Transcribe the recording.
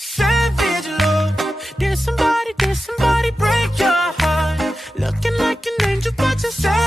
Savage love. Did somebody, did somebody break your heart? Looking like an angel, but you're savage.